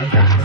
Okay.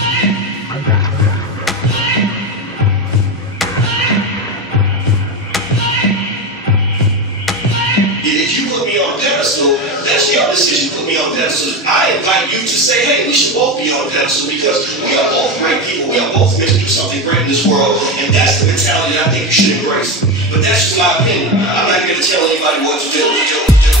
On. I invite you to say, hey, we should both be on pedestal because we are both great people. We are both meant to do something great in this world, and that's the mentality that I think you should embrace. But that's just my opinion. I'm not going to tell anybody what to do.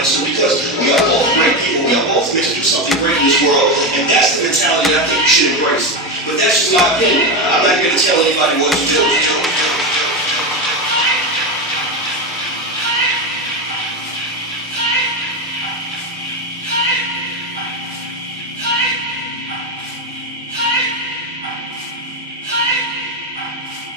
Because we are both great people. We are both meant to do something great in this world, and that's the mentality that I think you should embrace. But that's just my opinion. I'm not going to tell anybody what to do.